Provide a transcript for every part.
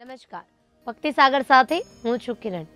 નમસ્કાર. ભક્તિ સાગર સાથે હું છું કિરણ.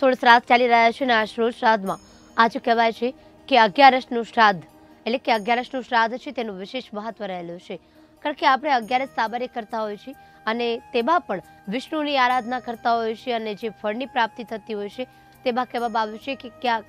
સોળ શ્રાદ્ધ ચાલી રહ્યા છે અને આ સોળ શ્રાદ્ધમાં આજે કહેવાય છે કે અગિયારસનું શ્રાદ્ધ, એટલે કે અગિયારસનું શ્રાદ્ધ છે તેનું વિશેષ મહત્વ રહેલું છે. કારણ કે આપણે અગિયારસ સાબરે કરતા હોઈએ છીએ અને તેમાં પણ વિષ્ણુની આરાધના કરતા હોઈએ છીએ અને જે ફળની પ્રાપ્તિ થતી હોય છે તેમાં કહેવામાં આવ્યું છે કે ક્યાંક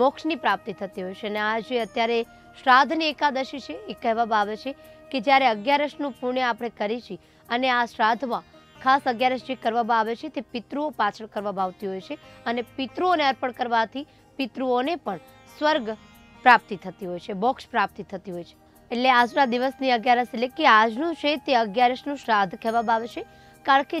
મોક્ષની પ્રાપ્તિ થતી હોય છે. અને આ જે અત્યારે શ્રાદ્ધની એકાદશી છે, એ કહેવામાં આવે છે કે જ્યારે અગિયારસનું પુણ્ય આપણે કરી છીએ અને આ શ્રાદ્ધમાં ખાસ અગિયારસ જે કરવામાં આવે છે તે પિતૃઓ પાછળ કરવામાં આવતી હોય છે અને પિતૃઓને અર્પણ કરવાથી પિતૃઓને પણ સ્વર્ગ પ્રાપ્તિ થતી હોય છે, મોક્ષ પ્રાપ્તિ થતી હોય છે. એટલે આજના દિવસની અગિયારસ એટલે કે આજનું છે તે અગિયારસનું શ્રાદ્ધ કહેવામાં આવે છે, કારણ કે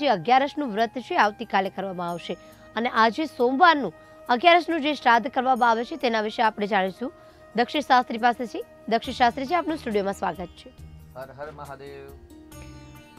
જે અગિયારસનું વ્રત છે આવતીકાલે કરવામાં આવશે. અને આજે સોમવારનું અગિયારસનું જે શ્રાદ્ધ કરવામાં આવે છે તેના વિશે આપણે જાણીશું. દક્ષિણ શાસ્ત્રી પાસેથી દક્ષિણ શાસ્ત્રીજી, આપનું સ્ટુડિયોમાં સ્વાગત છે. હર હર મહાદેવ.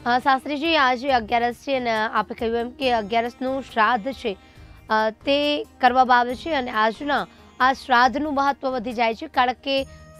શાસ્ત્રીજી, આજે અગિયારસ છે અને આપણે કહ્યું એમ કે અગિયારસનું શ્રાદ્ધ છે. તે કરવામાં આવે છે અને આજના આ શ્રાદ્ધનું મહત્વ વધી જાય છે કારણ કે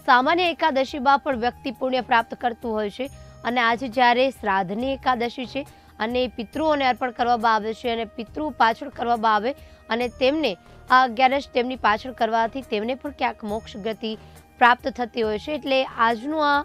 સામાન્ય એકાદશીમાં પણ વ્યક્તિ પુણ્ય પ્રાપ્ત કરતું હોય છે અને આજે જ્યારે શ્રાદ્ધની એકાદશી છે અને પિતૃઓને અર્પણ કરવામાં આવે છે અને પિતૃ પાછળ કરવામાં આવે અને તેમને આ અગિયારસ તેમની પાછળ કરવાથી તેમને પણ ક્યાંક મોક્ષ ગતિ પ્રાપ્ત થતી હોય છે. એટલે આજનું આ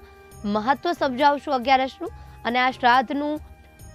મહત્વ સમજાવશું અગિયારસનું. અને આ શ્રાદ્ધનું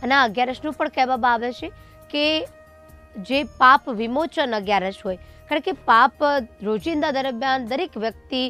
અને આ અગિયારસનું પણ કહેવામાં આવે છે કે જે પાપ વિમોચન અગિયારસ હોય, કારણ કે પાપ રોજિંદા દરમિયાન દરેક વ્યક્તિ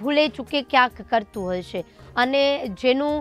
ભૂલે ચૂકે ક્યાંક કરતું હોય છે. અને જેનું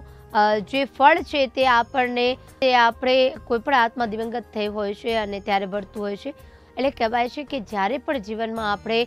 જે ફળ છે તે આપણને, તે આપણે કોઈ પણ આત્મા દિવંગત થઈ હોય છે અને ત્યારે વળતું હોય છે, એટલે કહેવાય છે કે જ્યારે પણ જીવનમાં આપણે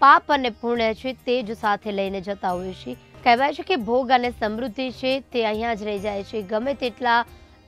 પાપ અને પુણ્ય છે તે જ સાથે લઈને જતા હોઈએ છીએ. કહેવાય છે કે ભોગ અને સમૃદ્ધિ છે તે અહીંયા જ રહી જાય છે. ગમે તેટલા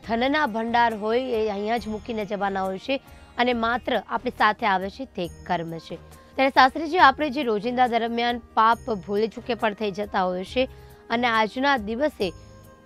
ધનના ભંડાર હોય એ અહીંયા જ મૂકીને જવાના હોય છે અને માત્ર આપણી સાથે આવે છે તે કર્મ છે. ત્યારે શાસ્ત્રીજી, આપણે જે રોજિંદા દરમિયાન પાપ ભૂલી ચૂકે પણ થઈ જતા હોય છે અને આજના દિવસે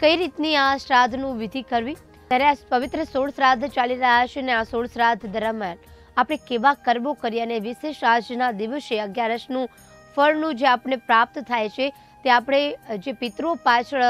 કઈ રીતની આ શ્રાદ્ધનું વિધિ કરવી? ત્યારે આ પવિત્ર સોળ શ્રાદ્ધ ચાલી રહ્યા છે અને આ સોળ શ્રાદ્ધ દરમિયાન આપણે કેવા કર્મો કરીએ અને વિશેષ આજના દિવસે અગિયારસનું ફળનું જે આપણે પ્રાપ્ત થાય છે તે આપણે જે પિતૃઓ પાછળ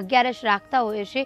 અગિયારસ રાખતા હોઈએ છીએ,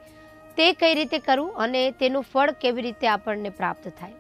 તે કઈ રીતે કરવું અને તેનું ફળ કેવી રીતે આપણને પ્રાપ્ત થાય?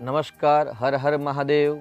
નમસ્કાર, હર હર મહાદેવ.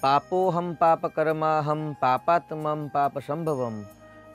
પાપોહમ પાપકર્માહમ પાપાત્મમ પાપ સંભવમ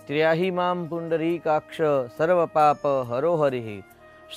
ત્ર્યાહી મામ પુંડરીકાક્ષ સર્વ પાપ હરો હરિ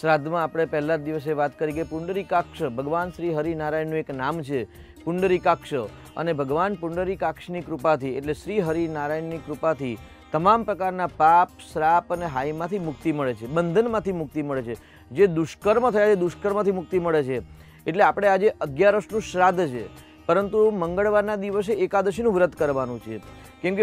શ્રાદ્ધમાં આપણે પહેલા જ દિવસે વાત કરી કે પુંડરીકાક્ષ, ભગવાન શ્રી હરિનારાયણનું એક નામ છે. પુંડરીકાક્ષ અને ભગવાન પુંડરીકાક્ષની કૃપાથી એટલે શ્રી હરિનારાયણની કૃપાથી તમામ પ્રકારના પાપ, શ્રાપ અને હાઈમાંથી મુક્તિ મળે છે. બંધનમાંથી મુક્તિ મળે છે. જે દુષ્કર્મ થયા છે દુષ્કર્મથી મુક્તિ મળે છે. એટલે આપણે આજે અગિયારસનું શ્રાદ્ધ છે. પરંતુ મંગળવારના દિવસે એકાદશીનું વ્રત કરવાનું છે. કેમ કે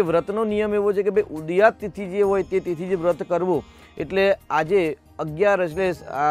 વ્રતનો નિયમ એવો છે કે ભાઈ ઉદયાત તિથિ જે હોય તે તિથિ જે વ્રત કરવું. એટલે આજે અગિયાર, એટલે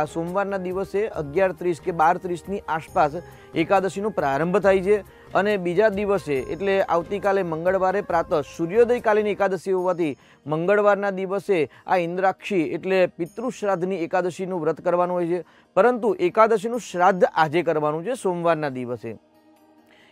સોમવારના દિવસે અગિયાર ત્રીસ કે બાર ત્રીસની આસપાસ એકાદશીનો પ્રારંભ થાય છે અને બીજા દિવસે, એટલે આવતીકાલે મંગળવારે પ્રાતઃ સૂર્યોદયકાલીન એકાદશી હોવાથી મંગળવારના દિવસે આ ઇન્દ્રાક્ષી, એટલે પિતૃશ્રાદ્ધની એકાદશીનું વ્રત કરવાનું હોય છે. પરંતુ એકાદશીનું શ્રાદ્ધ આજે કરવાનું છે સોમવારના દિવસે.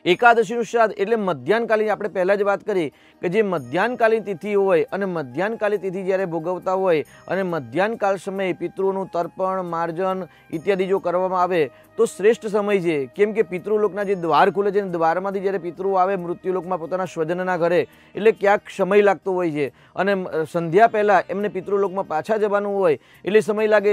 એકાદશીનું શ્રાદ્ધ એટલે મધ્યાહનકાલીન. આપણે પહેલાં જ વાત કરી કે જે મધ્યાહનકાલીન તિથિ હોય અને મધ્યાહનકાલીન તિથિ જ્યારે ભોગવતા હોય અને મધ્યાહનકાલ સમયે પિતૃઓનું તર્પણ, માર્જન ઇત્યાદિ જો કરવામાં આવે, તો શ્રેષ્ઠ સમય છે. કેમ કે પિતૃલોકના જે દ્વાર ખુલે છે દ્વારમાંથી જ્યારે પિતૃ આવે, મૃત્યુલોકમાં પોતાના સ્વજનના ઘરે, એટલે ક્યાંક સમય લાગતો હોય છે. અને સંધ્યા પહેલાં એમને પિતૃલોકમાં પાછા જવાનું હોય, એટલે સમય લાગે.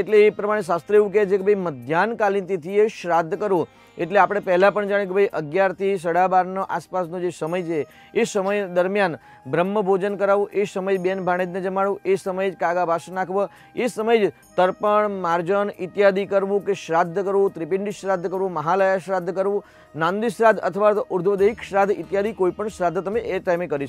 એટલે એ પ્રમાણે શાસ્ત્ર એવું કહે છે કે ભાઈ, મધ્યાહનકાલીન તિથિએ શ્રાદ્ધ કરવું. એટલે આપણે પહેલાં પણ જાણીએ કે ભાઈ અગિયારથી સાડા બારનો આસપાસનો જે સમય છે, એ સમય દરમિયાન બ્રહ્મ ભોજન કરાવવું, એ સમય બેન ભાણેજને જમાડવું, એ સમય જ કાગા વાસ નાખવો, એ સમય જ તર્પણ, માર્જન ઇત્યાદિ કરવું કે શ્રાદ્ધ કરવું, ત્રિપિંડી શ્રાદ્ધ કરવું, મહાલયા શ્રાદ્ધ કરવું, નાંદી શ્રાદ્ધ અથવા તો ઉર્ધ્વદૈહિક શ્રાદ્ધ ઇત્યાદિ કોઈ પણ શ્રાદ્ધ તમે એ ટાઈમે કરી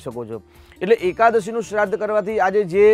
શકો છો. એટલે એકાદશીનું શ્રાદ્ધ કરવાથી આજે જે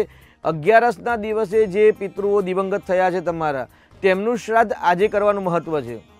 અગિયારસના દિવસે જે પિતૃઓ દિવંગત થયા છે તમારા, તેમનું શ્રાદ્ધ આજે કરવાનું મહત્ત્વ છે.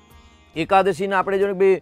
એકાદશીના આપણે જો ભાઈ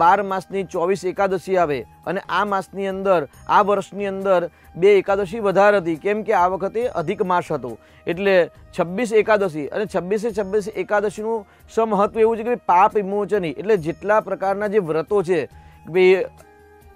બાર માસની ચોવીસ એકાદશી આવે અને આ માસની અંદર, આ વર્ષની અંદર બે એકાદશી વધારે હતી. કેમ કે આ વખતે અધિક માસ હતો. એટલે છવ્વીસ એકાદશી અને છવ્વીસે છવ્વીસ એકાદશીનું સમહત્વ એવું છે કે પાપ વિમોચની. એટલે જેટલા પ્રકારના જે વ્રતો છે ભાઈ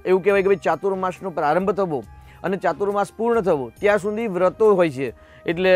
એવું કહેવાય કે ભાઈ ચાતુર્માસનો પ્રારંભ થવો અને ચાતુર્માસ પૂર્ણ થવો, ત્યાં સુધી વ્રતો હોય છે. એટલે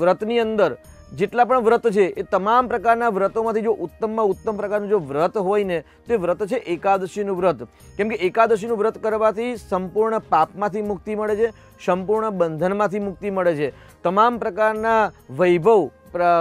વ્રતની અંદર જેટલા પણ વ્રત છે, એ તમામ પ્રકારના વ્રતોમાંથી જો ઉત્તમમાં ઉત્તમ પ્રકારનું જો વ્રત હોય ને, તો એ વ્રત છે એકાદશીનું વ્રત. કેમ કે એકાદશીનું વ્રત કરવાથી સંપૂર્ણ પાપમાંથી મુક્તિ મળે છે, સંપૂર્ણ બંધનમાંથી મુક્તિ મળે છે. તમામ પ્રકારના વૈભવ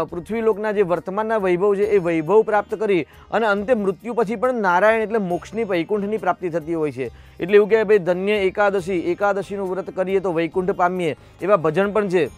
પૃથ્વીલોકના જે વર્તમાનના વૈભવ છે, એ વૈભવ પ્રાપ્ત કરી અને અંતે મૃત્યુ પછી પણ નારાયણ એટલે મોક્ષની વૈકુંઠની પ્રાપ્તિ થતી હોય છે. એટલે એવું કહેવાય, ભાઈ ધન્ય એકાદશી, એકાદશીનું વ્રત કરીએ તો વૈકુંઠ પામીએ. એવા ભજન પણ છે.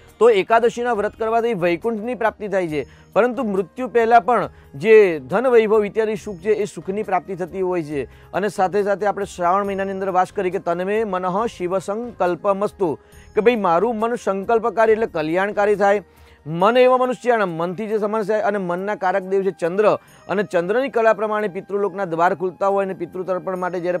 તો એકાદશીના વ્રત કરવાથી વૈકુંઠની પ્રાપ્તિ થાય છે. પરંતુ મૃત્યુ પહેલાં પણ જે ધન વૈભવ ઇત્યાદિ સુખ છે એ સુખની પ્રાપ્તિ થતી હોય છે. અને સાથે સાથે આપણે શ્રાવણ મહિનાની અંદર વાસ કરી કે તનમે મનઃ શિવ સંકલ્પમસ્તુ કે ભાઈ મારું મન સંકલ્પકારી એટલે કલ્યાણકારી થાય. મન એવા મનુષ્ય મનથી જે સમસ્યા અને મનના કારક દેવ છે ચંદ્ર. અને ચંદ્રની કલા પ્રમાણે પિતૃલોકના દ્વાર ખુલતા હોય અને પિતૃતર્પણ માટે જ્યારે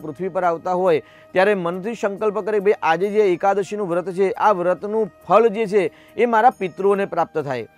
પૃથ્વી પર આવતા હોય, ત્યારે મનથી સંકલ્પ કરે ભાઈ, આજે જે એકાદશીનું વ્રત છે, આ વ્રતનું ફળ જે છે, એ મારા પિતૃઓને પ્રાપ્ત થાય.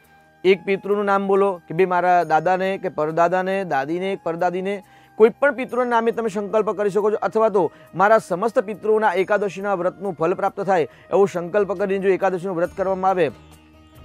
એક પિતૃનું નામ બોલો કે ભાઈ, મારા દાદાને કે પરદાદાને, દાદીને પરદાદીને. કોઈ પણ પિતૃના નામે તમે સંકલ્પ કરી શકો છો, અથવા તો મારા સમસ્ત પિતૃઓના એકાદશીના વ્રતનું ફળ પ્રાપ્ત થાય, એવો સંકલ્પ કરીને જો એકાદશીનું વ્રત કરવામાં આવે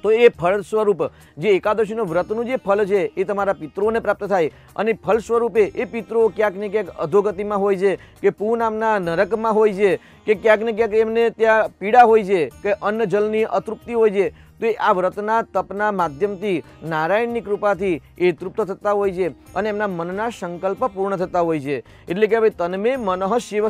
તો એ ફળ સ્વરૂપ જે એકાદશીનું વ્રતનું જે ફળ છે એ તમારા પિતૃઓને પ્રાપ્ત થાય અને ફળ સ્વરૂપે એ પિતૃઓ ક્યાંક ને ક્યાંક અધોગતિમાં હોય છે, કે પૂ નામના નરકમાં હોય છે, કે ક્યાંક ને ક્યાંક એમને ત્યાં પીડા હોય છે, કે અન્ન જલની અતૃપ્તિ હોય છે તો એ આ વ્રતના તપના માધ્યમથી નારાયણની કૃપાથી એ તૃપ્ત થતા હોય છે અને એમના મનના સંકલ્પ પૂર્ણ થતા હોય છે. એટલે કે હવે તન્મે મનઃ શિવ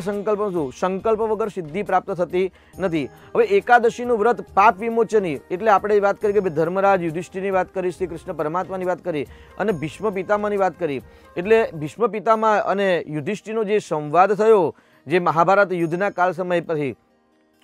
સંકલ્પ શું? સંકલ્પ વગર સિદ્ધિ પ્રાપ્ત થતી નથી. હવે એકાદશીનું વ્રત પાપ વિમોચની એટલે આપણે વાત કરી કે ભાઈ ધર્મરાજ યુધિષ્ઠિરની વાત કરી, શ્રી કૃષ્ણ પરમાત્માની વાત કરી અને ભીષ્મ પિતામાની વાત કરી. એટલે ભીષ્મ પિતામહ અને યુધિષ્ઠિરનો જે સંવાદ થયો, જે મહાભારત યુદ્ધના કાળ સમય પછી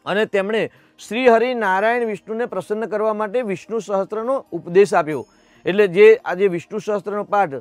અને તેમણે શ્રી હરિ નારાયણ વિષ્ણુને પ્રસન્ન કરવા માટે વિષ્ણુ સહસ્ત્રનો ઉપદેશ આપ્યો. એટલે જે આજે વિષ્ણુ સહસ્ત્રનો પાઠ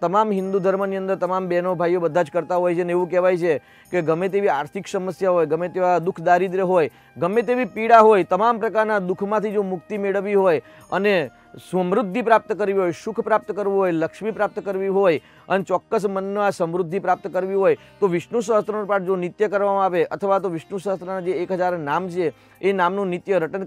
તમામ હિન્દુ ધર્મની અંદર તમામ બહેનો ભાઈઓ બધા જ કરતા હોય છે ને એવું કહેવાય છે કે ગમે તેવી આર્થિક સમસ્યા હોય, ગમે તેવા દુઃખ દારિદ્ર્ય હોય, ગમે તેવી પીડા હોય, તમામ પ્રકારના દુઃખમાંથી જો મુક્તિ મેળવવી હોય અને સમૃદ્ધિ પ્રાપ્ત કરવી હોય સુખ પ્રાપ્ત કરવું હોય લક્ષ્મી પ્રાપ્ત કરવી હોય અને ચોક્કસ મનનો આ સમૃદ્ધિ પ્રાપ્ત કરવી હોય તો વિષ્ણુ સહસ્ત્રનો પાઠ જો નિત્ય કરવામાં આવે, અથવા તો વિષ્ણુ સહસ્ત્રના જે એક હજાર નામ છે, એ નામનું નિત્ય રટન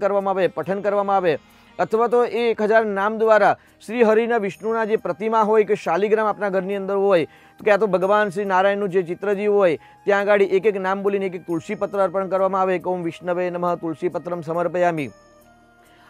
કરવામાં આવે, પઠન કરવામાં આવે, અથવા તો એ એક હજાર નામ દ્વારા શ્રી હરિના વિષ્ણુના જે પ્રતિમા હોય કે શાલિગ્રામ આપણા ઘરની અંદર હોય, તો કે આ તો ભગવાન શ્રી નારાયણનું જે ચિત્રજી હોય, ત્યાં આગળ એક એક નામ બોલીને એક એક તુલસી પત્ર અર્પણ કરવામાં આવે, કે ઓમ વિષ્ણવે નમઃ તુલસી પત્રમ સમર્પયામી.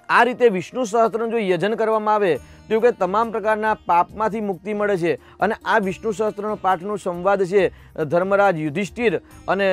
આ રીતે વિષ્ણુ સહસ્ત્રનું જો યજન કરવામાં આવે, તો કે તમામ પ્રકારના પાપમાંથી મુક્તિ મળે છે. અને આ વિષ્ણુ સહસ્ત્રનો પાઠનો સંવાદ છે, ધર્મરાજ યુધિષ્ઠિર અને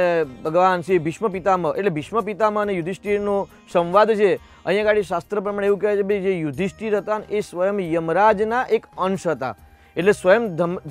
ભગવાન શ્રી ભીષ્મ પિતામહ એટલે ભીષ્મ પિતામહ અને યુધિષ્ઠિરનો સંવાદ છે. અહીંયા આગળ શાસ્ત્ર પ્રમાણે એવું કહેવાય છે ભાઈ જે યુધિષ્ઠિર હતા એ સ્વયં યમરાજના એક અંશ હતા. એટલે સ્વયં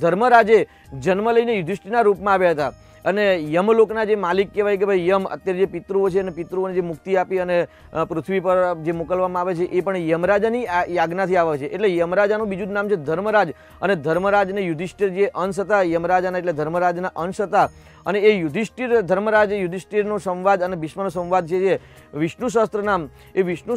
ધર્મરાજે જન્મ લઈને યુધિષ્ઠિરના રૂપમાં આવ્યા હતા. અને યમલોકના જે માલિક કહેવાય કે ભાઈ યમ અત્યારે જે પિતૃઓ છે અને પિતૃઓને જે મુક્તિ આપી અને પૃથ્વી પર જે મોકલવામાં આવે છે, એ પણ યમરાજાની યાજ્ઞાથી આવે છે. એટલે યમરાજાનું બીજું નામ છે ધર્મરાજ. અને ધર્મરાજને યુધિષ્ઠિર જે અંશ હતા, યમરાજાના એટલે ધર્મરાજના અંશ હતા. અને એ યુધિષ્ઠિર ધર્મરાજ યુધિષ્ઠિરનો સંવાદ અને ભીષ્મનો સંવાદ છે જે વિષ્ણુ સહસ્ત્ર નામ એ વિષ્ણુ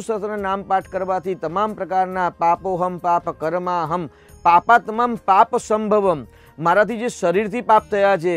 સહસ્ત્ર નામ પાઠ કરવાથી તમામ પ્રકારના પાપોહમ, પાપ કર્માહમ, પાપાત્મમ પાપ સંભવમ. મારાથી જે શરીરથી પાપ થયા છે,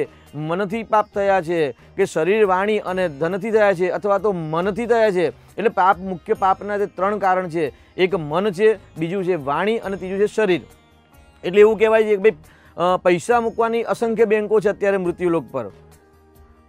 મનથી પાપ થયા છે, કે શરીર વાણી અને ધનથી થયા છે અથવા તો મનથી થયા છે, એટલે પાપ મુખ્ય પાપના જે ત્રણ કારણ છે, એક મન છે, બીજું છે વાણી અને ત્રીજું છે શરીર. એટલે એવું કહેવાય છે કે ભાઈ પૈસા મૂકવાની અસંખ્ય બેંકો છે અત્યારે મૃત્યુલોક પર.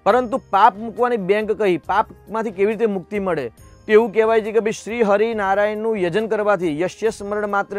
પરંતુ પાપ મૂકવાની બેંક કઈ? પાપમાંથી કેવી રીતે મુક્તિ મળે? એવું કહેવાય છે કે ભાઈ શ્રી હરિ નારાયણનું યજન કરવાથી યશ્ય સ્મરણ માત્ર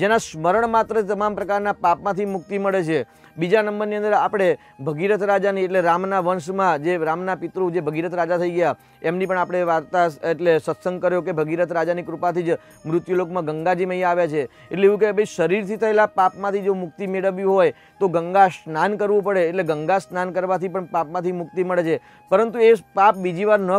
જેના સ્મરણ માત્ર તમામ પ્રકારના પાપમાંથી મુક્તિ મળે છે. બીજા નંબરની અંદર આપણે ભગીરથ રાજાની, એટલે રામના વંશમાં જે રામના પિતૃ જે ભગીરથ રાજા થઈ ગયા, એમની પણ આપણે વાર્તા એટલે સત્સંગ કર્યો કે ભગીરથ રાજાની કૃપાથી જ મૃત્યુલોકમાં ગંગાજી મૈયા આવ્યા છે. એટલે એવું કે ભાઈ શરીરથી થયેલા પાપમાંથી જો મુક્તિ મેળવવી હોય, તો ગંગા સ્નાન કરવું પડે, એટલે ગંગા સ્નાન કરવાથી પણ પાપમાંથી મુક્તિ મળે છે. પરંતુ એ પાપ બીજી વાર ન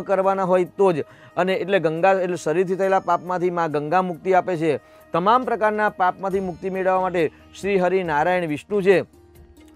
કરવાના હોય તો જ અને એટલે ગંગા એટલે શરીરથી થયેલા પાપમાંથી માં ગંગા મુક્તિ આપે છે. તમામ પ્રકારના પાપમાંથી મુક્તિ મેળવવા માટે શ્રી હરિ નારાયણ વિષ્ણુ છે.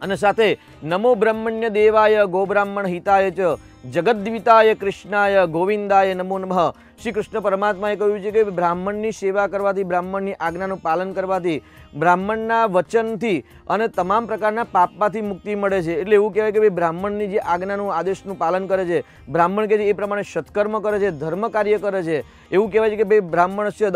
અને સાથે નમો બ્રહ્મણ્ય દેવાય ગોબ્રાહ્મણ હિતાય ચ જગદ્વિતાય કૃષ્ણાય ગોવિંદાય નમો નમઃ. શ્રી કૃષ્ણ પરમાત્માએ કહ્યું છે કે બ્રાહ્મણની સેવા કરવાથી, બ્રાહ્મણની આજ્ઞાનું પાલન કરવાથી બ્રાહ્મણના વચનથી અને તમામ પ્રકારના પાપમાંથી મુક્તિ મળે છે. એટલે એવું કહેવાય કે ભાઈ, બ્રાહ્મણની જે આજ્ઞાનું, આદેશનું પાલન કરે છે, બ્રાહ્મણ કે છે એ પ્રમાણે સત્કર્મ કરે છે, ધર્મ કાર્ય કરે છે. એવું કહેવાય છે કે ભાઈ, બ્રાહ્મણસ્ય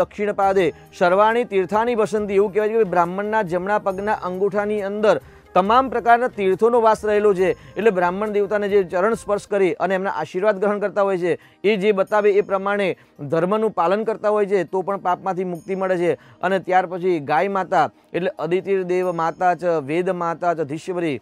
દક્ષિણ પાદે સર્વાણી તીર્થાની વસંતી, એવું કહેવાય છે કે બ્રાહ્મણના જમણા પગના અંગૂઠાની અંદર તમામ પ્રકારના તીર્થોનો વાસ રહેલો છે. એટલે બ્રાહ્મણ દેવતાને જે ચરણ સ્પર્શ કરી અને એમના આશીર્વાદ ગ્રહણ કરતા હોય છે, એ જે બતાવે એ પ્રમાણે ધર્મનું પાલન કરતા હોય છે, તો પણ પાપમાંથી મુક્તિ મળે છે. અને ત્યાર પછી ગાય માતા, એટલે અદિતિર દેવ માતા ચ, વેદ માતા ચ, ધીશ્વરી,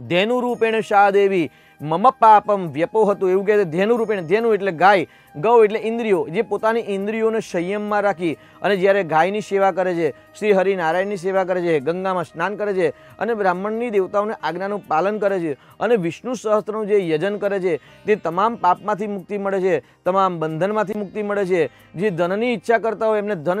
ધેનુ રૂપેણ શાહ દેવી મમ પાપમ વ્યપો હતું એવું કહે ધેનુ રૂપેણ, ધેનુ એટલે ગાય, ગૌ એટલે ઇન્દ્રિયો, જે પોતાની ઇન્દ્રિયોને સંયમમાં રાખી અને જ્યારે ગાયની સેવા કરે છે, શ્રી હરિનારાયણની સેવા કરે છે, ગંગામાં સ્નાન કરે છે અને બ્રાહ્મણની દેવતાઓને આજ્ઞાનું પાલન કરે છે અને વિષ્ણુ સહસ્ત્રનું જે યજન કરે છે, તે તમામ પાપમાંથી મુક્તિ મળે છે, તમામ બંધનમાંથી મુક્તિ મળે છે. જે ધનની ઈચ્છા કરતા હોય, એમને ધન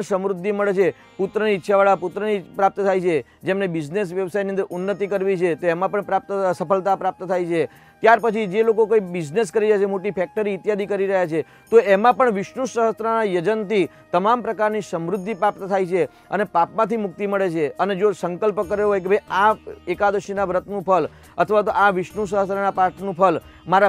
સમૃદ્ધિ મળે છે. પુત્રની ઈચ્છાવાળા પુત્રની પ્રાપ્ત થાય છે. જેમને બિઝનેસ વ્યવસાયની અંદર ઉન્નતિ કરવી છે, તો એમાં પણ પ્રાપ્ત, સફળતા પ્રાપ્ત થાય છે. ત્યાર પછી જે લોકો કોઈ બિઝનેસ કરી રહ્યા છે, મોટી ફેક્ટરી ઇત્યાદિ કરી રહ્યા છે, તો એમાં પણ વિષ્ણુ સહસ્ત્રના યજનથી તમામ પ્રકારની સમૃદ્ધિ પ્રાપ્ત થાય છે અને પાપમાંથી મુક્તિ મળે છે. અને જો સંકલ્પ કર્યો હોય કે ભાઈ આ એકાદશીના વ્રતનું ફલ અથવા તો આ વિષ્ણુ સહસ્ત્રના પાઠનું ફલ મારા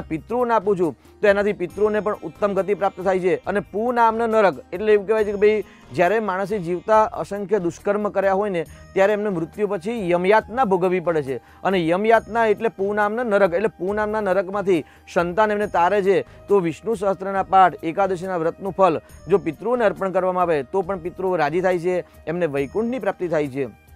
પિતૃને આપું છું તો એનાથી પિતૃઓને પણ ઉત્તમ ગતિ પ્રાપ્ત થાય છે. અને પૂ નામનો નરક, એટલે એવું કહેવાય છે કે ભાઈ, જ્યારે માણસે જીવતા અસંખ્ય દુષ્કર્મ કર્યા હોય ને, ત્યારે એમને મૃત્યુ પછી યમયાતના ભોગવવી પડે છે. અને યમયાતના એટલે પૂ નામના નરક, એટલે પૂ નામના નરકમાંથી સંતાન એમને તારે છે. તો વિષ્ણુ સહસ્ત્રના પાઠ, એકાદશીના વ્રતનું ફલ જો પિતૃને અર્પણ કરવામાં આવે, તો પણ પિતૃઓ રાજી થાય છે. એમને વૈકુંઠની પ્રાપ્તિ થાય છે.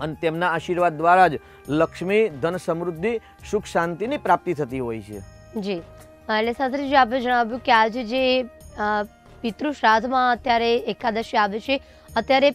અને તેમના આશીર્વાદ દ્વારા જ લક્ષ્મી, ધન સમૃદ્ધિ, સુખ શાંતિની પ્રાપ્તિ થતી હોય છે. જી. એટલે શાસ્ત્રીજી આપે જણાવ્યું કે આજે જે પિતૃ શ્રાદ્ધમાં અત્યારે એકાદશી આવે છે, અત્યારે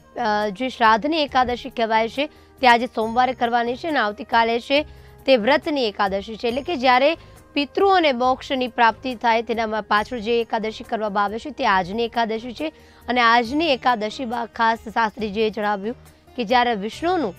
જે શ્રાદ્ધની એકાદશી કહેવાય છે, તે આજે સોમવારે કરવાની છે અને આવતીકાલે છે તે વ્રતની એકાદશી છે. એટલે કે જ્યારે પિતૃ અને મોક્ષની પ્રાપ્તિ થાય તેનામાં પાછળ જે એકાદશી કરવામાં આવે છે તે આજની એકાદશી છે. અને આજની એકાદશીમાં ખાસ શાસ્ત્રીજીએ જણાવ્યું કે જ્યારે વિષ્ણુનું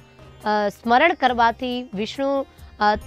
સ્મરણ કરવાથી વિષ્ણુ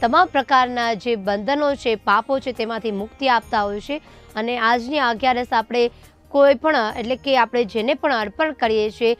તમામ પ્રકારના જે બંધનો છે, પાપો છે, તેમાંથી મુક્તિ આપતા હોય છે. અને આજની અગિયારસ આપણે કોઈ પણ, એટલે કે આપણે જેને પણ અર્પણ કરીએ છીએ,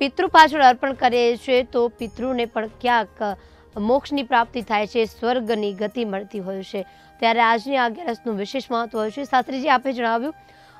પિતૃ પાછળ અર્પણ કરીએ છીએ, તો પિતૃને પણ ક્યાંક મોક્ષની પ્રાપ્તિ થાય છે, સ્વર્ગની ગતિ મળતી હોય છે. ત્યારે આજની અગિયારસનું વિશેષ મહત્વ હોય છે. શાસ્ત્રીજી, આપે જણાવ્યું?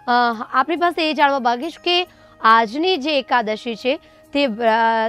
આપણી પાસે એ જાણવા માગીશ કે આજની જે એકાદશી છે તે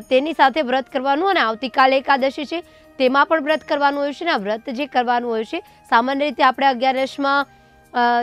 તેની સાથે વ્રત કરવાનું અને આવતીકાલે એકાદશી છે, તેમાં પણ વ્રત કરવાનું હોય છે ને વ્રત જે કરવાનું હોય છે, સામાન્ય રીતે આપણે અગિયારસમાં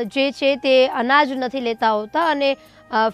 જે છે તે અનાજ નથી લેતા હોતા અને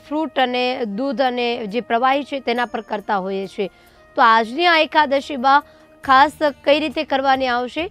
ફ્રૂટ અને દૂધ અને જે પ્રવાહી છે તેના પર કરતા હોઈએ છીએ. તો આજની આ એકાદશીમાં ખાસ કઈ રીતે કરવાની આવશે?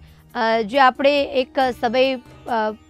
જે આપણે એક સમય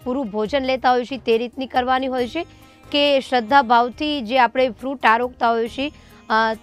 પૂરું ભોજન લેતા હોઈએ છીએ તે રીતની કરવાની હોય છે કે શ્રદ્ધા ભાવથી જે આપણે ફ્રૂટ આરોગતા હોઈએ છીએ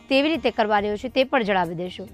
તેવી રીતે કરવાની હોય છે તે પણ જણાવી દેશો.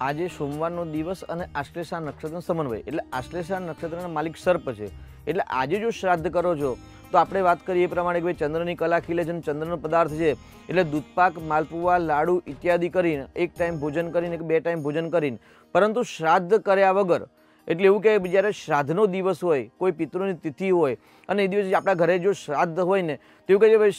આજે સોમવારનો દિવસ અને આશ્લેષા નક્ષત્રનો સમન્વય. એટલે આશ્લેષા નક્ષત્રના માલિક સર્પ છે. એટલે આજે જો શ્રાદ્ધ કરો છો, તો આપણે વાત કરીએ એ પ્રમાણે કે ભાઈ ચંદ્રની કલા ખીલે છે અને ચંદ્રનો પદાર્થ છે. એટલે દૂધપાક માલપુવા લાડુ ઇત્યાદિ કરીને એક ટાઈમ ભોજન કરીને કે બે ટાઈમ ભોજન કરીને. પરંતુ શ્રાદ્ધ કર્યા વગર એટલે એવું કે જ્યારે શ્રાદ્ધનો દિવસ હોય, કોઈ પિતૃની તિથિ હોય અને એ દિવસે આપણા ઘરે જો શ્રાદ્ધ હોય ને, તો એવું કહે છે ભાઈ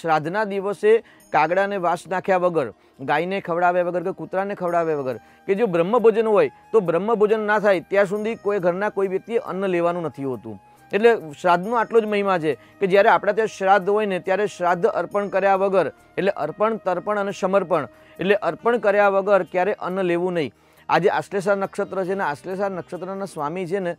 શ્રાદ્ધના દિવસે કાગડાને વાસ નાખ્યા વગર, ગાયને ખવડાવ્યા વગર કે કૂતરાને ખવડાવ્યા વગર, કે જો બ્રહ્મ ભોજન હોય, તો બ્રહ્મ ભોજન ના થાય, ત્યાં સુધી કોઈ ઘરના કોઈ વ્યક્તિએ અન્ન લેવાનું નથી હોતું. એટલે શ્રાદ્ધનો આટલો જ મહિમા છે કે જ્યારે આપણા ત્યાં શ્રાદ્ધ હોય ને, ત્યારે શ્રાદ્ધ અર્પણ કર્યા વગર, એટલે અર્પણ, તર્પણ અને સમર્પણ, એટલે અર્પણ કર્યા વગર ક્યારે અન્ન લેવું નહીં. આજે આશ્લેષા નક્ષત્ર છે ને આશ્લેષા નક્ષત્રના સ્વામી છે ને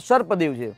સર્પદેવ છે.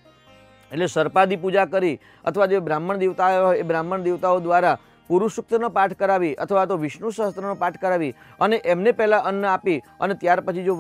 એટલે સર્પાદી પૂજા કરી અથવા જે બ્રાહ્મણ દેવતાઓ હોય એ બ્રાહ્મણ દેવતાઓ દ્વારા પુરુષસૂક્તનો પાઠ કરાવી અથવા તો વિષ્ણુ સહસ્ત્રનો પાઠ કરાવી અને એમને પહેલાં અન્ન આપી અને ત્યાર પછી જો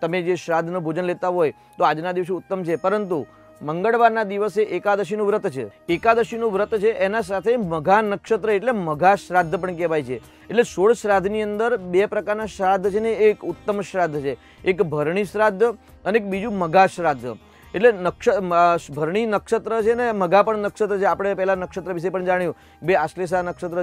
તમે જે શ્રાદ્ધનું ભોજન લેતા હોય તો આજના દિવસે ઉત્તમ છે. પરંતુ મંગળવારના દિવસે એકાદશીનું વ્રત છે. એકાદશીનું વ્રત છે, એના સાથે મઘા નક્ષત્ર એટલે મઘા શ્રાદ્ધ પણ કહેવાય છે. એટલે સોળ શ્રાદ્ધની અંદર બે પ્રકારના શ્રાદ્ધ છે ને, એક ઉત્તમ શ્રાદ્ધ છે. એક ભરણી શ્રાદ્ધ અને એક બીજું મઘા શ્રાદ્ધ. એટલે નક્ષ ભરણી નક્ષત્ર છે ને મઘા પણ નક્ષત્ર છે. આપણે પહેલાં નક્ષત્ર વિશે પણ જાણ્યું. બે આશ્લેષા નક્ષત્ર,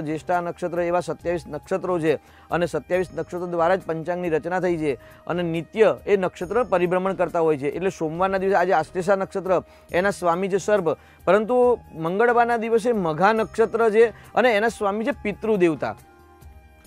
જ્યેષ્ઠા નક્ષત્ર એવા સત્યાવીસ નક્ષત્રો છે. અને સત્યાવીસ નક્ષત્રો દ્વારા જ પંચાંગની રચના થઈ છે. અને નિત્ય એ નક્ષત્ર પરિભ્રમણ કરતા હોય છે. એટલે સોમવારના દિવસે આજે આશ્લેષા નક્ષત્ર, એના સ્વામી છે સર્પ. પરંતુ મંગળવારના દિવસે મઘા નક્ષત્ર છે અને એના સ્વામી છે પિતૃ દેવતા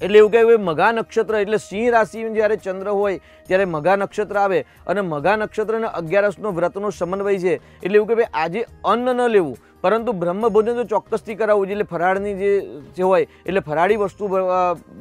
એટલે એવું કહેવાય મઘા નક્ષત્ર એટલે સિંહ રાશિ જ્યારે ચંદ્ર હોય, ત્યારે મઘા નક્ષત્ર આવે અને મઘા નક્ષત્ર અને અગિયારસનો વ્રતનો સમન્વય છે. એટલે એવું કે ભાઈ આજે અન્ન ન લેવું, પરંતુ બ્રહ્મ ભોજન તો ચોક્કસથી કરાવવું એટલે ફરાળની જે હોય, એટલે ફરાળી વસ્તુ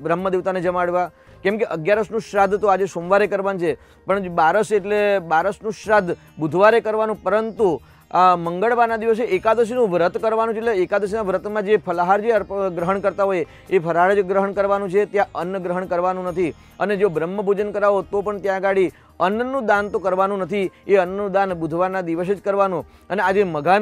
બ્રહ્મદેવતાને જમાડવા. કેમ કે અગિયારસનું શ્રાદ્ધ તો આજે સોમવારે કરવાનું છે. પણ બારસ એટલે બારસનું શ્રાદ્ધ બુધવારે કરવાનું, પરંતુ મંગળવારના દિવસે એકાદશીનું વ્રત કરવાનું છે, એટલે એકાદશીના વ્રતમાં જે ફલાહાર જે ગ્રહણ કરતા હોય, એ ફરાળ જ ગ્રહણ કરવાનું છે, ત્યાં અન્ન ગ્રહણ કરવાનું નથી. અને જો બ્રહ્મ ભોજન કરાવો, તો પણ ત્યાં ગાડી અન્નનું દાન તો કરવાનું નથી. એ અન્નનું દાન બુધવારના દિવસે જ કરવાનું. અને આજે મઘા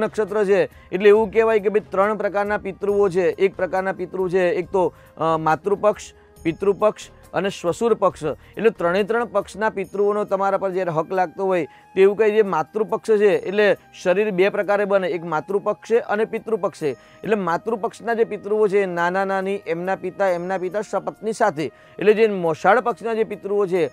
નક્ષત્ર છે, એટલે એવું કહેવાય કે ભાઈ ત્રણ પ્રકારના પિતૃઓ છે. એક પ્રકારના પિતૃ છે, એક તો માતૃપક્ષ, પિતૃપક્ષ અને શ્વસુર પક્ષ. એટલે ત્રણે ત્રણ પક્ષના પિતૃઓનો તમારા પર જ્યારે હક લાગતો હોય, તેવું કંઈ જે માતૃપક્ષ છે, એટલે શરીર બે પ્રકારે બને. એક માતૃપક્ષ છે અને પિતૃપક્ષ છે. એટલે માતૃપક્ષના જે પિતૃઓ છે, નાના નાની, એમના પિતા એમના પિતા સપત્ની સાથે. એટલે જે મોસાળ પક્ષના જે પિતૃઓ છે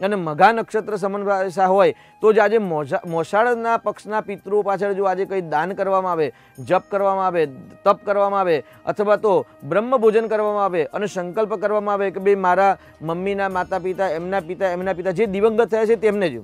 અને મઘા નક્ષત્ર સમન્વય હોય, તો જ આજે મોસા મોસાળના પક્ષના પિતૃઓ પાછળ જો આજે કંઈ દાન કરવામાં આવે, જપ કરવામાં આવે, તપ કરવામાં આવે, અથવા તો બ્રહ્મ ભોજન કરવામાં આવે અને સંકલ્પ કરવામાં આવે કે, ભાઈ, મારા મમ્મીના માતા પિતા એમના પિતા એમના પિતા, જે દિવંગત થયા છે તેમને જ.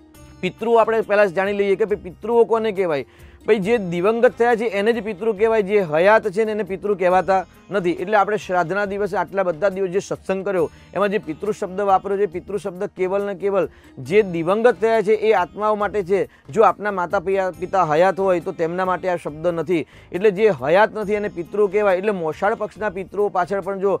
પિતૃઓ આપણે પહેલાં જાણી લઈએ કે ભાઈ પિતૃઓ કોને કહેવાય? ભાઈ, જે દિવંગત થયા છે, એને જ પિતૃ કહેવાય. જે હયાત છે ને એને પિતૃ કહેવાતા નથી. એટલે આપણે શ્રાદ્ધના દિવસે આટલા બધા દિવસ જે સત્સંગ કર્યો, એમાં જે પિતૃ શબ્દ વાપર્યો છે, પિતૃ શબ્દ કેવલ ને કેવલ જે દિવંગત થયા છે, એ આત્માઓ માટે છે. જો આપના માતા પિતા હયાત હોય, તો તેમના માટે આ શબ્દ નથી. એટલે જે હયાત નથી એને પિતૃ કહેવાય. એટલે મોસાળ પક્ષના પિતૃઓ પાછળ પણ જો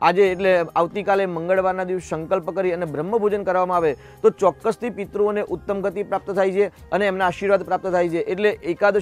આજે એટલે આવતીકાલે મંગળવારના દિવસે સંકલ્પ કરી અને બ્રહ્મ ભોજન કરવામાં આવે, તો ચોક્કસથી પિતૃઓને ઉત્તમ ગતિ પ્રાપ્ત થાય છે અને એમના આશીર્વાદ પ્રાપ્ત થાય છે. એટલે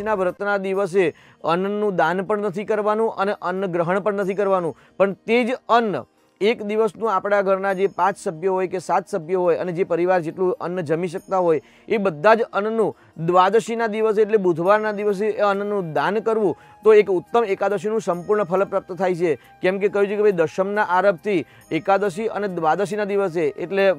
એકાદશીના વ્રતના દિવસે અન્નનું દાન પણ નથી કરવાનું અને અન્ન ગ્રહણ પણ નથી કરવાનું. પણ તે જ અન્ન એક દિવસનું આપણા ઘરના જે પાંચ સભ્યો હોય કે સાત સભ્યો હોય અને જે પરિવાર જેટલું અન્ન જમી શકતા હોય, એ બધા જ અન્નનું દ્વાદશીના દિવસે એટલે બુધવારના દિવસે એ અન્નનું દાન કરવું, તો એક ઉત્તમ એકાદશીનું સંપૂર્ણ ફલ પ્રાપ્ત થાય છે. કેમ કે કહ્યું છે કે ભાઈ દશમના આરંભથી એકાદશી અને દ્વાદશીના દિવસે એટલે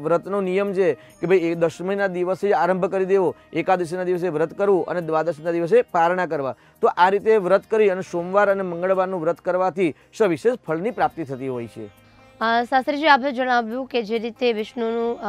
વ્રતનો નિયમ છે કે ભાઈ એ દશમીના દિવસે આરંભ કરી દેવો, એકાદશીના દિવસે વ્રત કરવું અને દ્વાદશીના દિવસે પારણા કરવા. તો આ રીતે વ્રત કરી અને સોમવાર અને મંગળવારનું વ્રત કરવાથી સવિશેષ ફળની પ્રાપ્તિ થતી હોય છે. શાસ્ત્રીજી, આપે જણાવ્યું કે જે રીતે વિષ્ણુનું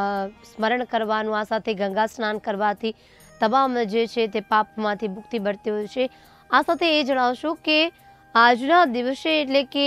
સ્મરણ કરવાનું, આ સાથે ગંગા સ્નાન કરવાથી તમામ જે છે તે પાપમાંથી મુક્તિ મળતી હોય છે. આ સાથે એ જણાવશો કે આજના દિવસે એટલે કે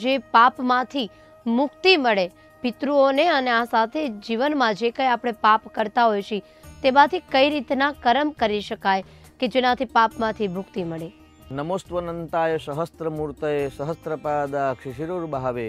જે પાપમાંથી મુક્તિ મળે પિતૃઓને અને આ સાથે જીવનમાં જે કંઈ આપણે પાપ કરતા હોઈએ છીએ તેમાંથી કઈ રીતના કર્મ કરી શકાય કે જેનાથી પાપમાંથી મુક્તિ મળે? નમોસ્ત્વનંતાય સહસ્ત્રમૂર્તય સહસ્ત્રપાદાક્ષ શિરોર્ભાવે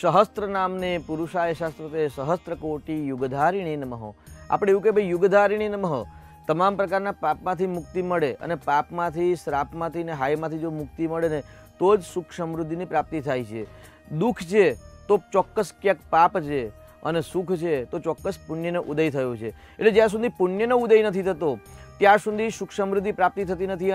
સહસ્ત્ર નામને પુરુષાય શાસ્ત્રતે સહસ્ત્રકોટી યુગધારિણી નમઃ. આપણે એવું કે ભાઈ, યુગધારિણી નમઃ. તમામ પ્રકારના પાપમાંથી મુક્તિ મળે અને પાપમાંથી, શ્રાપમાંથી ને હાયમાંથી જો મુક્તિ મળે ને, તો જ સુખ સમૃદ્ધિની પ્રાપ્તિ થાય છે. દુઃખ છે, તો ચોક્કસ ક્યાંક પાપ છે અને સુખ છે, તો ચોક્કસ પુણ્યનો ઉદય થયો છે. એટલે જ્યાં સુધી પુણ્યનો ઉદય નથી થતો ત્યાં સુધી સુખ સમૃદ્ધિ પ્રાપ્તિ થતી નથી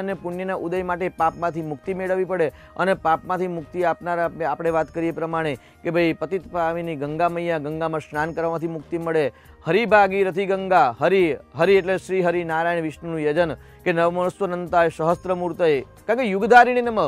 અને પુણ્યના ઉદય માટે પાપમાંથી મુક્તિ મેળવવી પડે અને પાપમાંથી મુક્તિ આપનારા આપણે વાત કરીએ પ્રમાણે કે ભાઈ પતિત પામીની ગંગા મૈયા ગંગામાં સ્નાન કરવાથી મુક્તિ મળે. હરિભાગી રથી ગંગા. હરિ હરિ એટલે શ્રી હરિ નારાયણ વિષ્ણુનું યજન કે નવમસ્વનંતાય સહસ્ત્રમૂર્તય. કારણ કે યુગધારિણી નમ.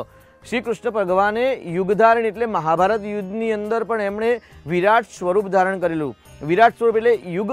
શ્રી કૃષ્ણ ભગવાને યુગધારણ એટલે મહાભારત યુદ્ધની અંદર પણ એમણે વિરાટ સ્વરૂપ ધારણ કરેલું. વિરાટ સ્વરૂપ એટલે યુગ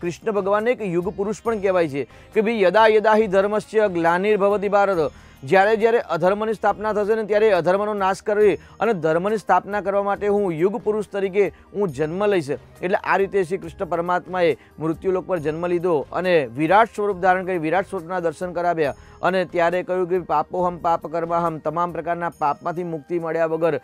કૃષ્ણ ભગવાનને એક યુગ પુરુષ પણ કહેવાય છે કે ભાઈ યદા યદા હિ ધર્મસ્ય ગ્લાનિર્ભવતી ભારત. જ્યારે જ્યારે અધર્મની સ્થાપના થશે ને ત્યારે અધર્મનો નાશ કરવી અને ધર્મની સ્થાપના કરવા માટે હું યુગ પુરુષ તરીકે હું જન્મ લઈશ. એટલે આ રીતે શ્રી કૃષ્ણ પરમાત્માએ મૃત્યુલોક પર જન્મ લીધો અને વિરાટ સ્વરૂપ ધારણ કરી, વિરાટ સ્વરૂપના દર્શન કરાવ્યા અને ત્યારે કહ્યું કે પાપોહમ પાપ કર્માહમ તમામ પ્રકારના પાપમાંથી મુક્તિ મળ્યા વગર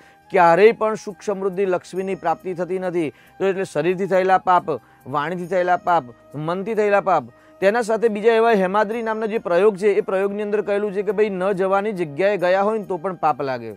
ક્યારેય પણ સુખ સમૃદ્ધિ લક્ષ્મીની પ્રાપ્તિ થતી નથી. તો એટલે શરીરથી થયેલા પાપ, વાણીથી થયેલા પાપ, મનથી થયેલા પાપ તેના સાથે બીજા એવા હેમાદ્રી નામના જે પ્રયોગ છે, એ પ્રયોગની અંદર કહેલું છે કે ભાઈ, ન જવાની જગ્યાએ ગયા હોય ને તો પણ પાપ લાગે.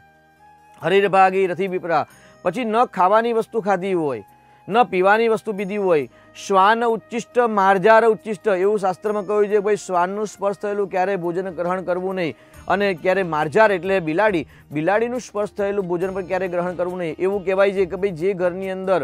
હરીર ભાગી, રથી પીપરા પછી ન ખાવાની વસ્તુ ખાધી હોય, ન પીવાની વસ્તુ પીધી હોય, શ્વાન ઉચ્ચિષ્ટ માર્જાર ઉચ્ચિષ્ટ એવું શાસ્ત્રમાં કહ્યું છે ભાઈ, શ્વાનનું સ્પર્શ થયેલું ક્યારેય ભોજન ગ્રહણ કરવું નહીં. અને ક્યારે માર્જાર એટલે બિલાડી, બિલાડીનું સ્પર્શ થયેલું ભોજન પણ ક્યારેય ગ્રહણ કરવું નહીં. એવું કહેવાય છે કે ભાઈ, જે ઘરની અંદર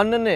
અન્નને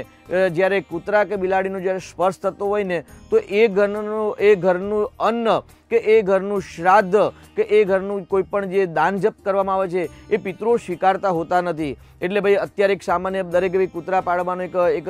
જ્યારે કૂતરા કે બિલાડીનો જ્યારે સ્પર્શ થતો હોય ને, તો એ ઘરનું એ ઘરનું અન્ન કે એ ઘરનું શ્રાદ્ધ કે એ ઘરનું કોઈ પણ જે દાન જપ કરવામાં આવે છે, એ પિતૃઓ સ્વીકારતા હોતા નથી. એટલે ભાઈ, અત્યારે એક સામાન્ય દરેક ભાઈ કૂતરા પાડવાનો એક એક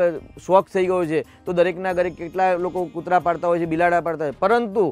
શોખ થઈ ગયો છે. તો દરેકના ઘરે કેટલા લોકો કૂતરા પાડતા હોય છે, બિલાડા પાડતા હોય. પરંતુ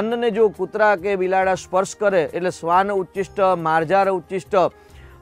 અન્નને જો કૂતરા કે બિલાડા સ્પર્શ કરે, એટલે શ્વાન ઉચ્ચિષ્ટ માર્જાર ઉચ્ચિષ્ટ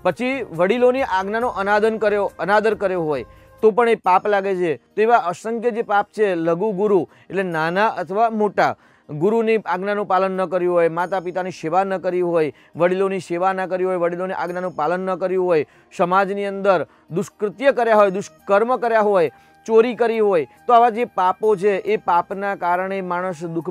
પછી વડીલોની આજ્ઞાનો અનાદન કર્યો, અનાદર કર્યો હોય તો પણ એ પાપ લાગે છે. તો એવા અસંખ્ય જે પાપ છે, લઘુ ગુરુ, એટલે નાના અથવા મોટા, ગુરુની આજ્ઞાનું પાલન ન કર્યું હોય માતા પિતાની સેવા ન કરી હોય, વડીલોની સેવા ન કરી હોય, વડીલોની આજ્ઞાનું પાલન ન કર્યું હોય, સમાજની અંદર દુષ્કૃત્ય કર્યા હોય, દુષ્કર્મ કર્યા હોય ચોરી કરી હોય, તો આવા જે પાપો છે, એ પાપના કારણે માણસ દુઃખ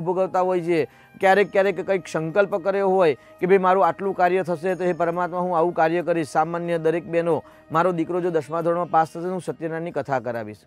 ભોગવતા હોય છે. ક્યારેક ક્યારેક કંઈક સંકલ્પ કર્યો હોય કે ભાઈ મારું આટલું કાર્ય થશે, તો હે પરમાત્મા, હું આવું કાર્ય કરીશ. સામાન્ય દરેક બહેનો, મારો દીકરો જો દસમા ધોરણમાં પાસ થશે હું સત્યનારાયણની કથા કરાવીશ.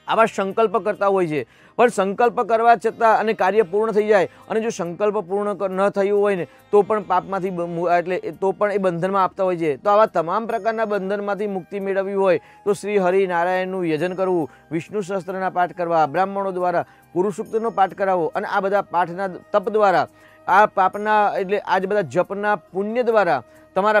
આવા સંકલ્પ કરતા હોય છે. પણ સંકલ્પ કરવા છતાં અને કાર્ય પૂર્ણ થઈ જાય અને જો સંકલ્પ પૂર્ણ ન થયું હોય ને, તો પણ પાપમાંથી એટલે તો પણ એ બંધનમાં આપતા હોય છે. તો આવા તમામ પ્રકારના બંધનમાંથી મુક્તિ મેળવવી હોય, તો શ્રી હરિ નારાયણનું યજન કરવું, વિષ્ણુ સહસ્ત્રના પાઠ કરવા, બ્રાહ્મણો દ્વારા પુરુષોક્તનો પાઠ કરાવવો અને આ બધા પાઠના તપ દ્વારા, આ પાપના એટલે આ બધા જપના પુણ્ય દ્વારા તમારા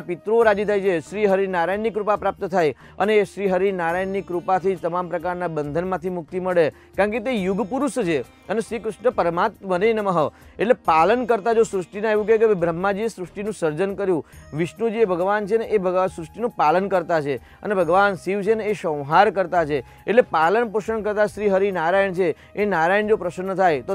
પિતૃઓ રાજી થાય છે. શ્રી હરિનારાયણની કૃપા પ્રાપ્ત થાય અને એ શ્રી હરિનારાયણની કૃપાથી તમામ પ્રકારના બંધનમાંથી મુક્તિ મળે. કારણ કે તે યુગ પુરુષ છે અને શ્રી કૃષ્ણ પરમાત્મને નમઃ. એટલે પાલન કરતા જો સૃષ્ટિના એવું કહે કે બ્રહ્માજીએ સૃષ્ટિનું સર્જન કર્યું વિષ્ણુજી એ ભગવાન છે ને એ ભગવાન સૃષ્ટિનું પાલન કરતા છે અને ભગવાન શિવ છે ને એ સંહાર કરતા છે. એટલે પાલન પોષણ કરતા શ્રી હરિનારાયણ છે. એ નારાયણ જો પ્રસન્ન થાય તો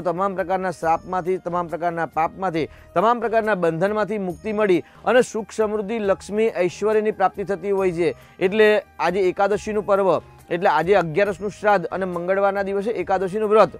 તમામ પ્રકારના શ્રાપમાંથી તમામ પ્રકારના પાપમાંથી, તમામ પ્રકારના બંધનમાંથી મુક્તિ મળી અને સુખ સમૃદ્ધિ, લક્ષ્મી, ઐશ્વર્યની પ્રાપ્તિ થતી હોય છે. એટલે આજે એકાદશીનું પર્વ, એટલે આજે અગિયારસનું શ્રાદ્ધ અને મંગળવારના દિવસે એકાદશીનું વ્રત.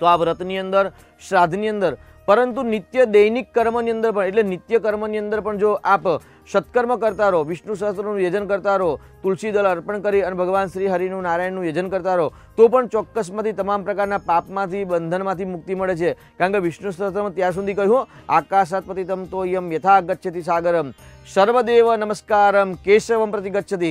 તો આ વ્રતની અંદર, શ્રાદ્ધની અંદર પરંતુ નિત્ય દૈનિક કર્મની અંદર પણ, એટલે નિત્ય કર્મની અંદર પણ જો આપ સત્કર્મ કરતા રહો, વિષ્ણુ સહસ્ત્રનું યજન કરતા રહો, તુલસી દળ અર્પણ કરી અને ભગવાન શ્રી હરિનું નારાયણનું યજન કરતા રહો, તો પણ ચોક્કસમાંથી તમામ પ્રકારના પાપમાંથી, બંધનમાંથી મુક્તિ મળે છે. કારણ કે વિષ્ણુ સહસ્ત્રમાં ત્યાં સુધી કહ્યું આકાશાત્પતિ તમ તો યમ યથા ગચ્છતિ સાગરમ, સર્વદેવ નમસ્કારમ, કેશવમ પ્રતિ ગચ્છતિ.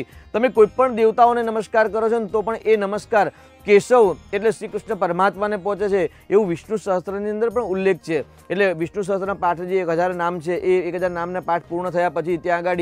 તમે કોઈ પણ દેવતાઓને નમસ્કાર કરો છો ને, તો પણ એ નમસ્કાર કેશવ એટલે શ્રી કૃષ્ણ પરમાત્માને પહોંચે છે. એવું વિષ્ણુ સહસ્ત્રની અંદર પણ ઉલ્લેખ છે. એટલે વિષ્ણુ સહસ્ત્રના પાઠ જે એક હજાર નામ છે, એ એક હજાર નામના પાઠ પૂર્ણ થયા પછી ત્યાં આગળ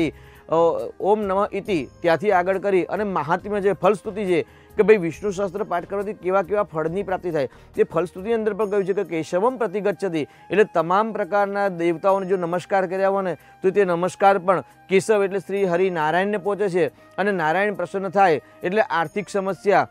ઓમ નમ ઇતિ ત્યાંથી આગળ કરી અને મહાત્મ્ય જે ફલસ્તુતિ છે કે ભાઈ વિષ્ણુ સહસ્ત્ર પાઠ કરવાથી કેવા કેવા ફળની પ્રાપ્તિ થાય. તે ફલસ્તુતિ અંદર પણ કહ્યું છે કે કેશવમ પ્રતિગચ્છતી. એટલે તમામ પ્રકારના દેવતાઓને જો નમસ્કાર કર્યા હોય ને તો તે નમસ્કાર પણ કેશવ એટલે શ્રી હરિ નારાયણને પહોંચે છે. અને નારાયણ પ્રસન્ન થાય એટલે આર્થિક સમસ્યા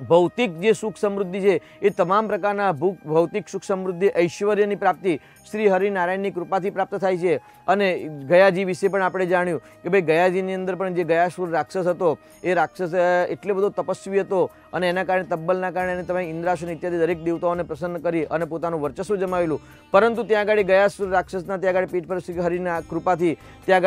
ભૌતિક જે સુખ સમૃદ્ધિ છે, એ તમામ પ્રકારના ભૂખ, ભૌતિક સુખ સમૃદ્ધિ, ઐશ્વર્યની પ્રાપ્તિ શ્રી હરિનારાયણની કૃપાથી પ્રાપ્ત થાય છે. અને ગયાજી વિશે પણ આપણે જાણ્યું કે ભાઈ ગયાજીની અંદર પણ જે ગયાસુર રાક્ષસ હતો, એ રાક્ષસ એટલો બધો તપસ્વી હતો અને એના કારણે, તબ્બલના કારણે એને તમે ઇન્દ્રાસુર ઇત્યાદિ દરેક દેવતાઓને પ્રસન્ન કરી અને પોતાનું વર્ચસ્વ જમાવેલું. પરંતુ ત્યાં આગળ ગયાસુર રાક્ષસના, ત્યાં આગળ પીઠ પર શ્રી હરિના કૃપાથી, ત્યાં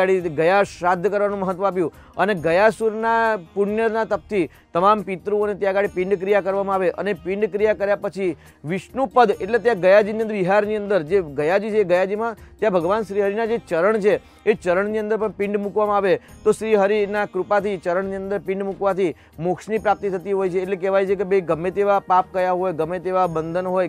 આગળ ગયા શ્રાદ્ધ કરવાનું મહત્વ આપ્યું. અને ગયાસુરના પુણ્યના તપથી તમામ પિતૃઓને ત્યાં આગળ પિંડ ક્રિયા કરવામાં આવે. અને પિંડ ક્રિયા કર્યા પછી વિષ્ણુપદ, એટલે ત્યાં ગયાજીની અંદર, વિહારની અંદર, જે ગયાજી છે ગયાજીમાં, ત્યાં ભગવાન શ્રી હરિના જે ચરણ છે, એ ચરણની અંદર પણ પિંડ મૂકવામાં આવે. તો શ્રી હરિના કૃપાથી ચરણની અંદર પિંડ મૂકવાથી મોક્ષની પ્રાપ્તિ થતી હોય છે. એટલે કહેવાય છે કે ભાઈ ગમે તેવા પાપ કયા હોય, ગમે તેવા બંધન હોય,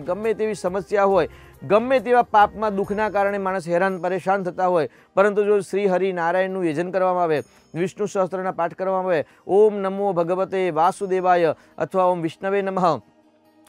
ગમે તેવી સમસ્યા હોય, ગમે તેવા પાપમાં દુઃખના કારણે માણસ હેરાન, પરેશાન થતા હોય. પરંતુ જો શ્રી હરિ નારાયણનું યજન કરવામાં આવે, વિષ્ણુ સહસ્ત્રના પાઠ કરવામાં આવે, ઓમ નમો ભગવતે વાસુદેવાય અથવા ઓમ વિષ્ણવે નમઃ,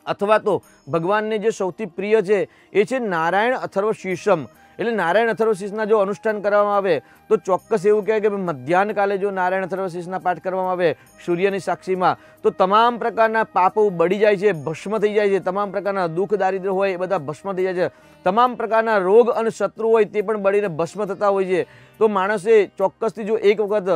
અથવા તો ભગવાનને જે સૌથી પ્રિય છે, એ છે નારાયણ અથર્વ શીર્ષમ. એટલે નારાયણ અથર્વશીષના જો અનુષ્ઠાન કરવામાં આવે, તો ચોક્કસ એવું કહેવાય કે મધ્યાહન કાલે જો નારાયણ અથર્વશીષના પાઠ કરવામાં આવે સૂર્યની સાક્ષીમાં, તો તમામ પ્રકારના પાપો બળી જાય છે, ભસ્મ થઈ જાય છે, તમામ પ્રકારના દુઃખ દારિદ્ર્ય હોય એ બધા ભસ્મ થઈ જાય છે, તમામ પ્રકારના રોગ અને શત્રુ હોય તે પણ બળીને ભસ્મ થતા હોય છે. તો માણસે ચોક્કસથી જો એક વખત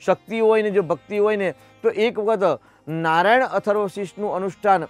શક્તિ હોય ને, જો ભક્તિ હોય ને, તો એક વખત નારાયણ અથર્વશીષનું અનુષ્ઠાન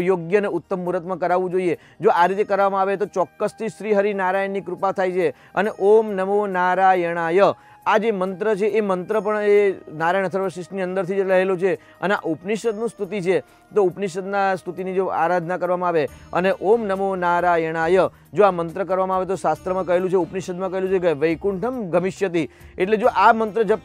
યોગ્ય અને ઉત્તમ મુહૂર્તમાં કરાવવું જોઈએ. જો આ રીતે કરવામાં આવે તો ચોક્કસથી શ્રી હરિનારાયણની કૃપા થાય છે. અને ઓમ નમો નારાયણાય. આ જે મંત્ર છે, એ મંત્ર પણ એ નારાયણ અથર્વશિષ્ટની અંદરથી જ રહેલો છે અને આ ઉપનિષદનું સ્તુતિ છે. તો ઉપનિષદના સ્તુતિની જો આરાધના કરવામાં આવે અને ઓમ નમો નારાયણાય, જો આ મંત્ર કરવામાં આવે તો શાસ્ત્રમાં કહેલું છે, ઉપનિષદમાં કહેલું છે કે વૈકુંઠમ ગમિષ્યતિ. એટલે જો આ મંત્ર જપ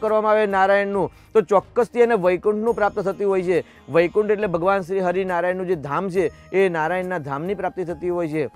કરવામાં આવે નારાયણનું, તો ચોક્કસથી એને વૈકુંઠનું પ્રાપ્ત થતી હોય છે. વૈકુંઠ એટલે ભગવાન શ્રી હરિનારાયણનું જે ધામ છે, એ નારાયણના ધામની પ્રાપ્તિ થતી હોય છે.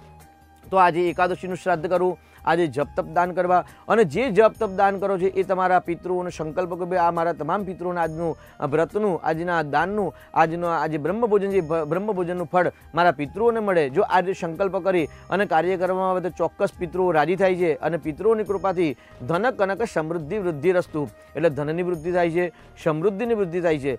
તો આજે એકાદશીનું શ્રાદ્ધ કરવું આજે જપ તપ દાન કરવા. અને જે જપ તપ દાન કરો છો એ તમારા પિતૃઓનો સંકલ્પ કે ભાઈ આ મારા તમામ પિતૃઓના આજનું વ્રતનું, આજના દાનનું, આજનું આજે બ્રહ્મભોજન છે બ્રહ્મભોજનનું ફળ મારા પિતૃઓને મળે. જો આજે સંકલ્પ કરી અને કાર્ય કરવામાં આવે તો ચોક્કસ પિતૃઓ રાજી થાય છે અને પિતૃઓની કૃપાથી ધન, કનક, સમૃદ્ધિ, વૃદ્ધિ રસ્તુ. એટલે ધનની વૃદ્ધિ થાય છે, સમૃદ્ધિની વૃદ્ધિ થાય છે,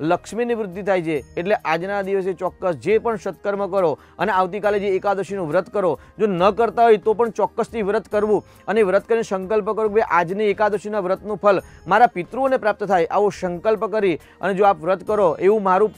લક્ષ્મીની વૃદ્ધિ થાય છે. એટલે આજના દિવસે ચોક્કસ જે પણ સત્કર્મ કરો અને આવતીકાલે જે એકાદશીનું વ્રત કરો, જો ન કરતા હોય તો પણ ચોક્કસથી વ્રત કરવું અને વ્રત કરીને સંકલ્પ કરવું કે આજની એકાદશીના વ્રતનું ફલ મારા પિતૃઓને પ્રાપ્ત થાય, આવો સંકલ્પ કરી અને જો આપ વ્રત કરો, એવું મારું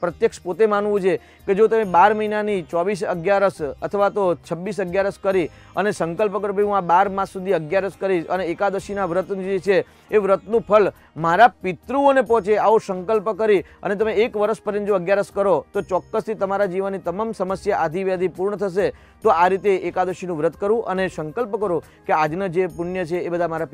પ્રત્યક્ષ પોતે માનવું છે કે જો તમે બાર મહિનાની ચોવીસ અગિયારસ અથવા તો છવ્વીસ અગિયારસ કરી અને સંકલ્પ કરો ભાઈ હું આ બાર માસ સુધી અગિયારસ કરીશ અને એકાદશીના વ્રત જે છે એ વ્રતનું ફળ મારા પિતૃઓને પહોંચે આવો સંકલ્પ કરી અને તમે એક વર્ષ પર્યંત જો અગિયારસ કરો, તો ચોક્કસથી તમારા જીવનની તમામ સમસ્યા આધિવ્યાધિ પૂર્ણ થશે. તો આ રીતે એકાદશીનું વ્રત કરવું અને સંકલ્પ કરો કે આજના જે પુણ્ય છે એ બધા મારા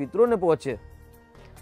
પિતૃઓને પહોંચે.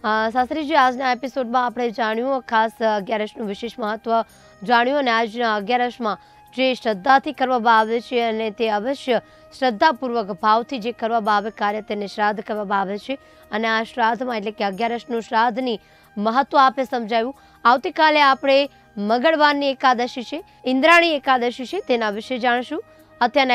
શાસ્ત્રીજી, આજના એપિસોડમાં આપણે જાણ્યું, ખાસ અગિયારસનું વિશેષ મહત્વ જાણ્યું અને આજના અગિયારસમાં જે શ્રદ્ધાથી કરવામાં આવે છે અને તે અવશ્ય શ્રદ્ધાપૂર્વક ભાવથી જે કરવામાં આવે, કાર્ય તેને શ્રાદ્ધ કરવામાં આવે છે. અને આ શ્રાદ્ધમાં એટલે કે અગિયારસનું શ્રાદ્ધની મહત્વ આપે સમજાવ્યું આવતીકાલે આપણે મંગળવારની એકાદશી છે, ઇન્દ્રાણી એકાદશી છે, તેના વિશે જાણશું. અત્યારના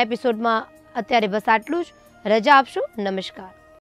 એપિસોડમાં અત્યારે બસ આટલું જ. રજા આપશો. નમસ્કાર.